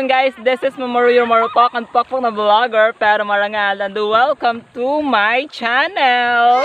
ayun guys, this is Mamorio Marutok and Pakpok na vlogger pero marangal and welcome to my channel!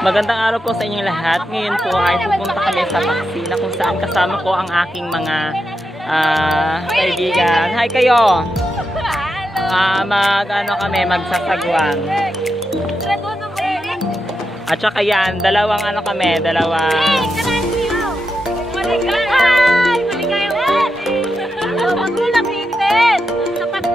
Magandang araw po sa inyong lahat. Ngayon po ay pupunta kami sa taxi na kung saan kasama ko ang aking mga ah, kaibigan. Hi kayo! Ah, mag ano kami, magsasagwan. At saka yan, dalawang ano kami, dalawang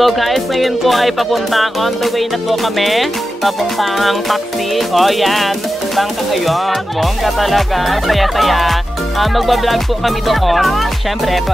So guys, ngayon po ay papunta on the way na po kami. Papuntang taxi. O oh, yan. Bangka ayun. Bongga talaga. Saya-saya. Uh, magbablog po kami doon. Siyempre, pa,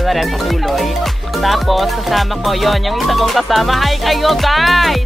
na rin, patuloy. Tapos, kasama ko yon Yung isa kong kasama. Hi kayo guys!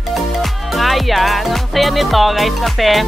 Ayan. Ang saya nito guys kasi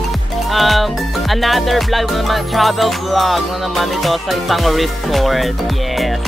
um, another vlog naman, travel vlog na naman ito sa isang resort. Yes.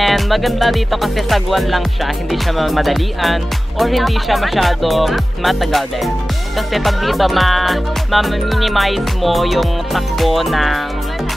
And maganda dito kasi sagwan lang siya, hindi siya madalian or hindi siya masyadong matagal din. Kasi pag dito ma ma-minimize mo yung takbo ng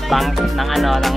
bank ng ano ng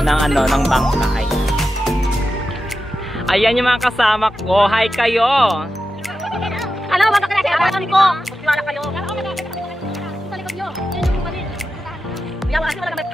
ng ano ng bangkay. Ayan yung mga kasama ko. Hi kayo. Mo ba kasi abangan ko? Magtiwala kayo. Sa likod nyo. Yan yung kumanin. Yawa kasi wala kami.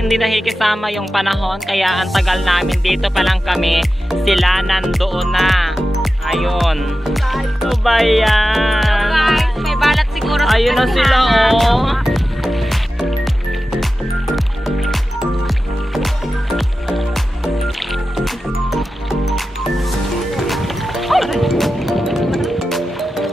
Hindi nakikisama yung panahon kaya ang tagal namin dito pa lang kami sila nandoon na. Ayun. Ano ba yan Guys, may balat siguro sa ayun na sila oh.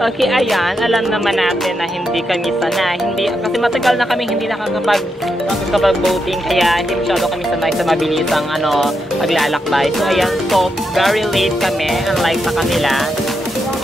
Okay, ayan. Alam naman natin na hindi kami sanay. Hindi, kasi matagal na kami hindi nakakapag nakakapag-boating kaya hindi masyado kami sanay sa mabilisang ano, paglalakbay. So, ayan. So, very late kami unlike sa kanila.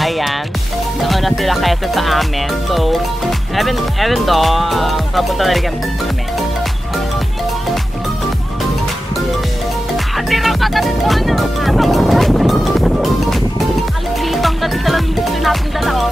Ayan. Nauna sila kaysa sa amin. So, even, even though, uh, papunta na rin kami. Ate, raka ka dito. Alam dito ang ganda lang yung gusto natin dalawa.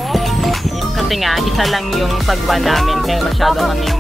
Kasi nga, isa lang yung sagwan namin kaya masyado kaming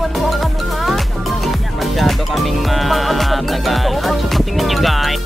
masyado kaming matagal. At saka tingnan nyo guys.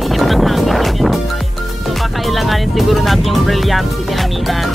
Ihip ng hangin nyo guys. So kakailanganin siguro natin yung brilliancy ni Aminan.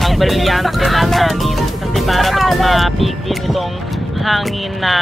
Ang brilliancy na hangin. Kasi para mapigil itong hangin na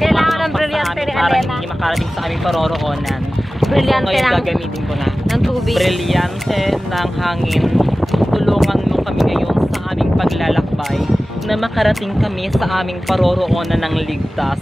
Kailangan ng amin ni para Alena. hindi makarating sa aming paroroonan. Brilliante so, ng- gagamitin ko na Ng tubig. brilyante ng hangin. Tulungan mo kami ngayon sa aming paglalakbay na makarating kami sa aming paroroonan ng ligtas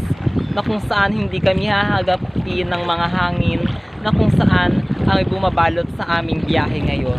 na kung saan hindi kami hahagapin ng mga hangin na kung saan ang bumabalot sa aming biyahe ngayon.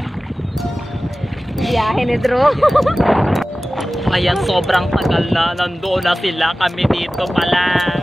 Biyahe ni Drew. Ayan, sobrang tagal na. Nandoon na sila. Kami dito pala.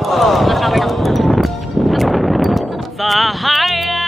Lang. Sa haya!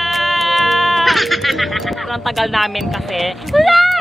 Sobrang tagal namin kasi.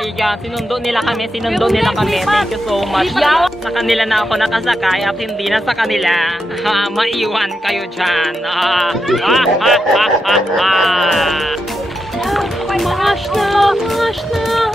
Ayan, sinundo nila kami, sinundo nila kami. Thank you so much. Sa kanila na ako nakasakay at hindi na sa kanila. Ha, maiwan kayo dyan. Ah, ah, ah, ah, ah, ah. Mash na, mash na,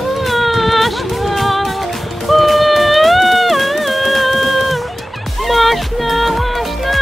mash na. Mash na, mash na.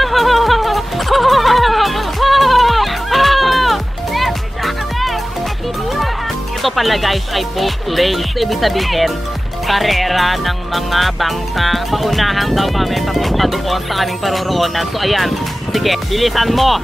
Ito pala guys ay boat race. Ibig sabihin, karera ng mga bangka. Paunahan daw kami papunta doon sa aming paroroonan. So ayan, sige, bilisan mo.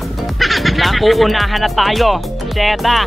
Nauunahan na tayo. Sheta.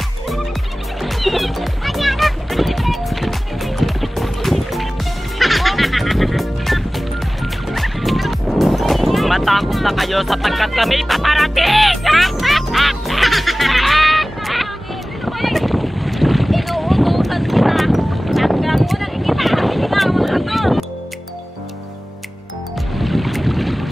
Matakot na kayo sapagkat kami paparating!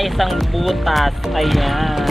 Sa isang butas. Ayan.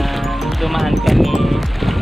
Dumaan kami.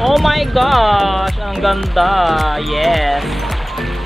Oh my gosh! Ang ganda! Yes!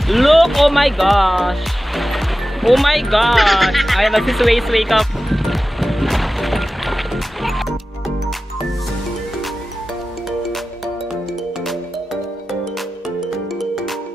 Look! Oh my gosh! Oh my gosh! Ay, nagsisway-sway ka.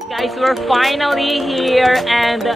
Guys, we're finally here and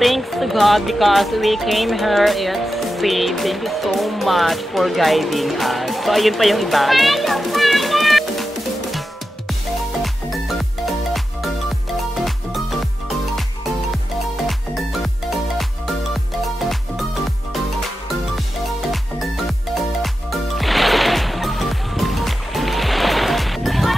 thanks to God because we came here it's safe. Thank you so much for guiding us. So, ayun pa yung iba.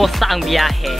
Kamusta ang biyahe?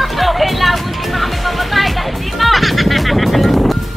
Okay lang, hindi na kami pamatay dahil dito.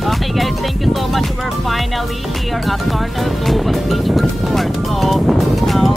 Okay guys, thank you so much. We're finally here at Turtle Cove Beach Resort. So, um,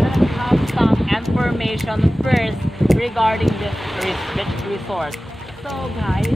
let's have some information first regarding this beach resort. So guys,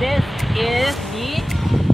this is the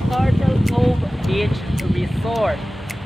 Turtle Cove Beach Resort.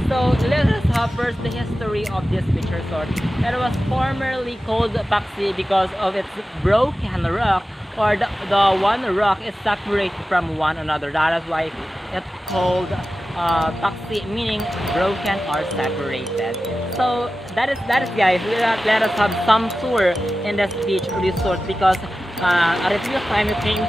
So let us have first the history of this beach resort. It was formerly called Paksi because of its broken rock or the, the one rock is separated from one another. That is why it's called uh, Paksi, meaning broken or separated. So that is that is guys. Let, let us have some tour in this beach resort because uh, at the time you came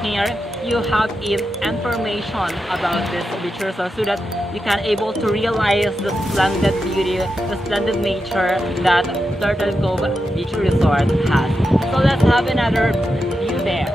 here, you have in information about this beach resort so that you can able to realize the splendid beauty, the splendid nature that Turtle Cove Beach Resort has. So let's have another view there.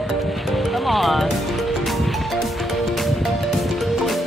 Come on.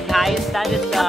Guys, that is the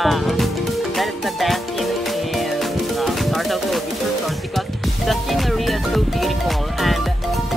that is the best in in uh, Turtle Cove Beach Resort because the scenery is so beautiful and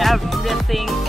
everything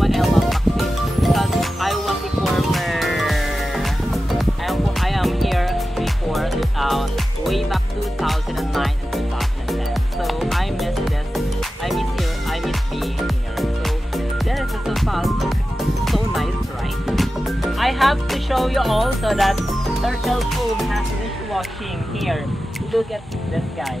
you also that Turtle Cove has dishwashing here. Look at this guy.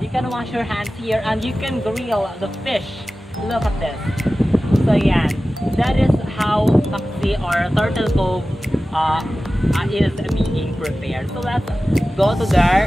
You can wash your hands here and you can grill the fish. Look at this. So yeah, that is how Paksi or Turtle Cove uh, uh, is being prepared. So let's go to their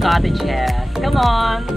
cottages. Come on!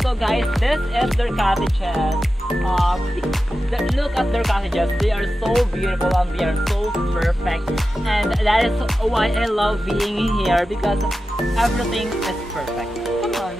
So guys, this is their cottages. Uh, look at their cottages. They are so beautiful and they are so perfect. And that is why I love being here because everything is perfect. Come on.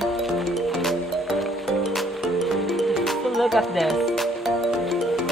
So look at this.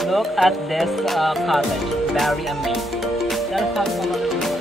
Look at this uh, cottage. Very amazing. Let's have another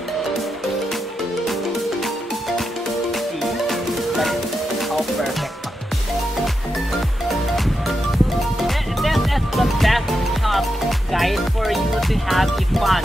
the best shot, guys, for you to have a fun.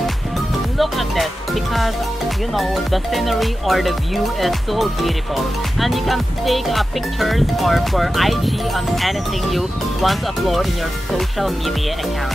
Look at this because you know the scenery or the view is so beautiful, and you can take uh, pictures or for IG on anything you want to upload in your social media account.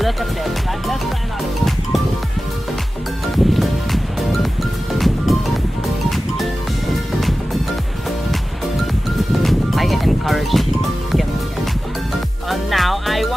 Look at this. Let- Let's try another one.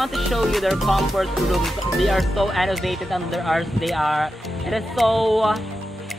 Want to show you their comfort rooms. They are so innovative and there are they are it is so uh,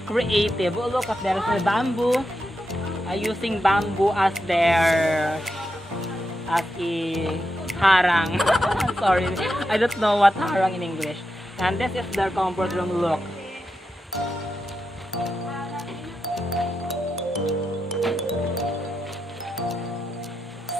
creative. Oh, look at a bamboo. Uh, using bamboo as their as a harang. I'm Sorry, I don't know what harang in English. And this is their comfort room. Look.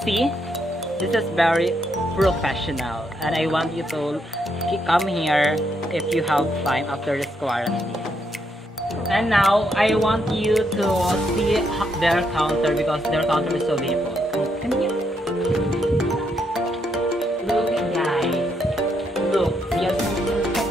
See, this is very professional and I want you to come here if you have time after this quarantine. And now I want you to see their counter because their counter is so beautiful. Come, come here. Look guys. Look. Yes.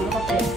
Look at this.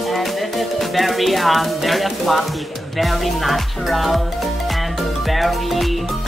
And this is very um very aquatic, very natural and very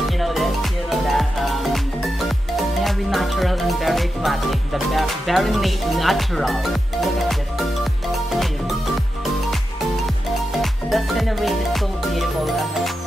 natural and very aquatic, the very natural. Look at this. The scenery is so beautiful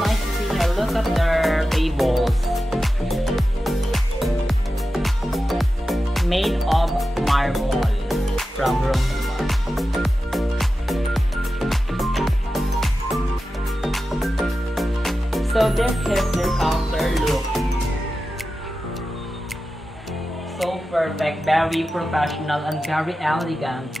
very professional and very elegant.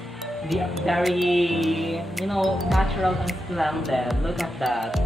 The very, you know, natural and splendid. Look at that.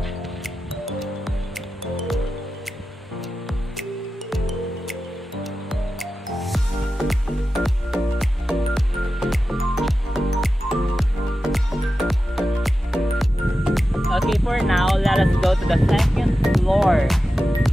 Okay, for now, let us go to the second floor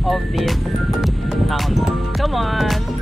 of this counter. Come on!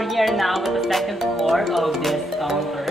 Are here now at the second floor of this counter.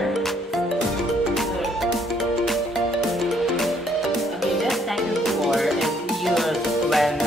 Okay, this second floor is used when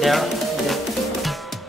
there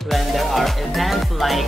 when there are events like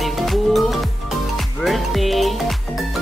debut, birthday,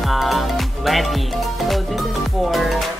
um, wedding. So this is for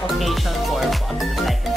occasion purpose, the second.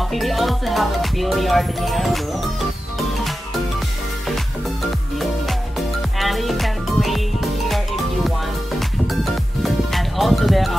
Okay, we also have a billiard here, look.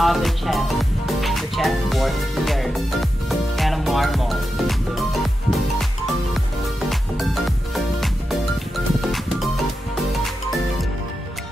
Are the chess. The chessboard here. And a marble.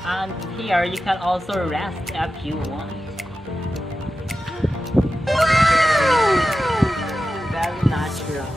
And here you can also rest if you want. Very natural.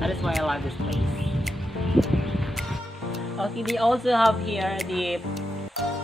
That is why I love this place. Okay, we also have here the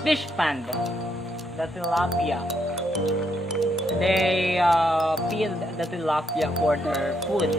fish pond, the tilapia. They uh, feed the tilapia for their food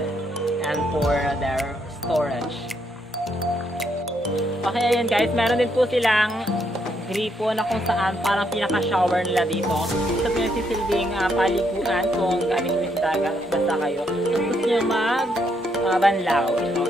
and for their storage. Okay, ayun guys, meron din po silang gripo na kung saan parang pinaka-shower nila dito. Sa pinagsisilbing uh, paliguan kung galing nyo sa dagat at basta kayo. Kung gusto nyo mag uh, banlaw, ito.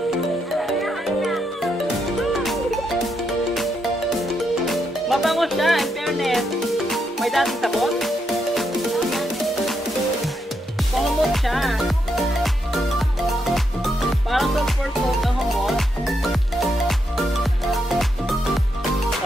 Mabango siya, in fairness. May dating sabon. Kumot siya. Parang first coat na humot.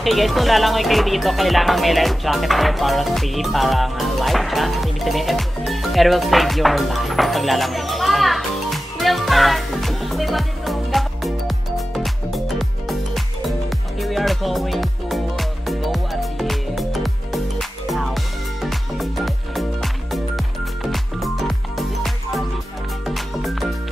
Okay guys, kung lalangoy kayo dito, kailangan may life jacket kayo para safe, para nga life jacket. Ibig sabihin, it will save your life pag lalangoy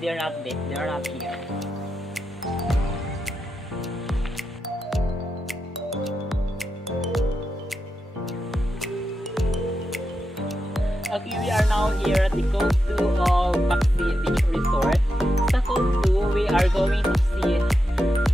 they're not there, they're not here. Okay, we are now here at the Cove 2 of Paksi Beach Resort. Sa Cove 2, we are going to see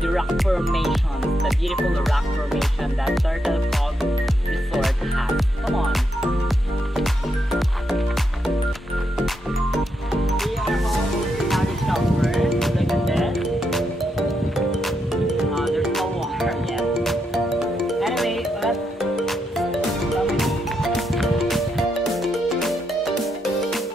the rock formations, the beautiful rock formation that Turtle Cove Resort has. Come on.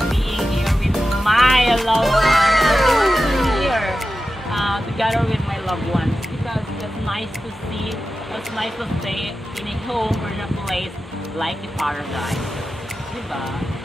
The rest of my being loved one. I want to here uh, together with my loved ones because it's nice to see, it's nice to stay in a home or in a place like a paradise. Diba?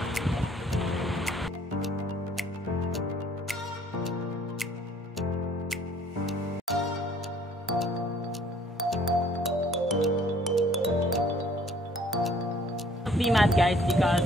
be mad guys because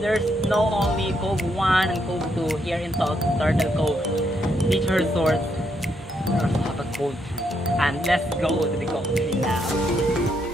there's no only 1 and Cove 2 here in South Turtle Cove Beach Resort. There's also a Cove 3. And let's go to the Cove 3 now.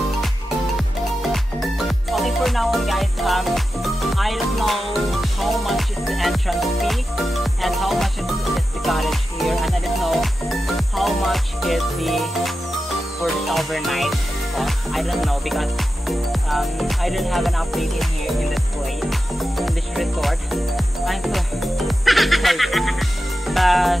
But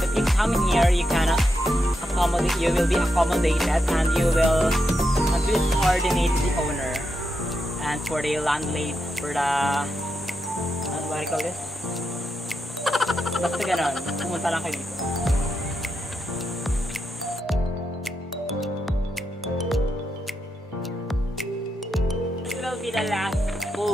if you come here, you can accommodate, you will be accommodated and you will uh, please coordinate the owner and for the landlady, for the, what do I call this? Basta ganon, pumunta lang kayo dito.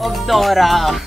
Of Dora.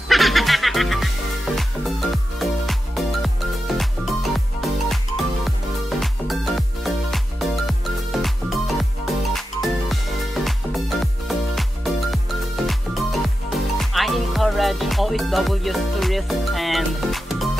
I encourage OFWs, tourists, and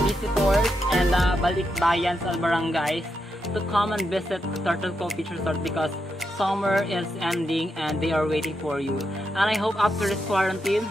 visitors and uh, balikbayans and barangays to come and visit Turtle Cove Beach Resort because summer is ending and they are waiting for you. And I hope after this quarantine,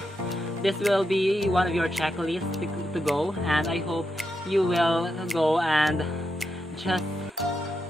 this will be one of your checklists to, to go and I hope you will go and just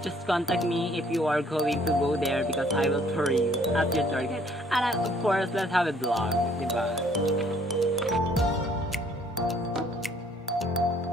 just contact me if you are going to go there because I will tour you as your tour guide. And uh, of course, let's have a vlog, diba?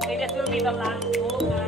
Okay, this will be the last move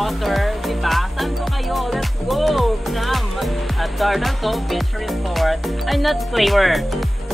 water. Saan ko kayo? Let's go! Come! At Turtle Cove Beach Resort. I'm not flavor.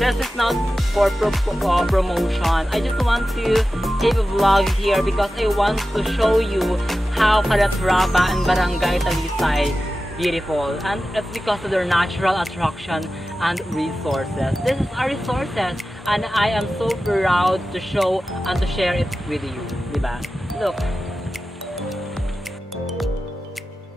This is not for pro uh, promotion. I just want to give a vlog here because I want to show you how Calatrava and Barangay Talisay beautiful and it's because of their natural attraction and resources. This is our resources and I am so proud to show and to share it with you. Diba? Look.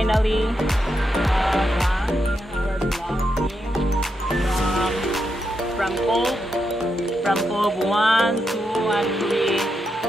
finally uh, from Cove. From Cove 1, 2, and 3.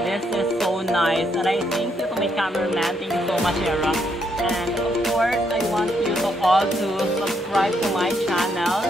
This is so nice. And I thank you to my cameraman. Thank you so much, Era. And of course, I want you to all to subscribe to my channel.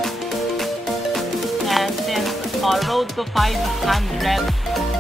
And since our road to 500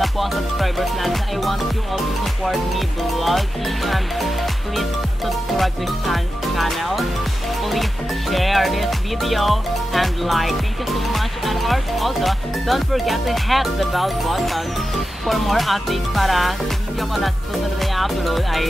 na po subscribers natin, I want you all to support me vlogging and please subscribe this chan- channel. Please share this video and like. Thank you so much. And also, don't forget to hit the bell button for more updates para sa video ko na susunod na i-upload ay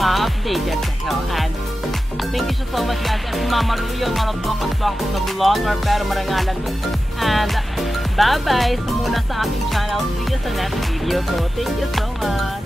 updated sa'yo. And Thank you so much guys. At si Mama Ruyo, marabok at bang sa vlogger pero marangalan ko. And bye-bye sa muna sa aking channel. See you sa next video ko. Thank you so much.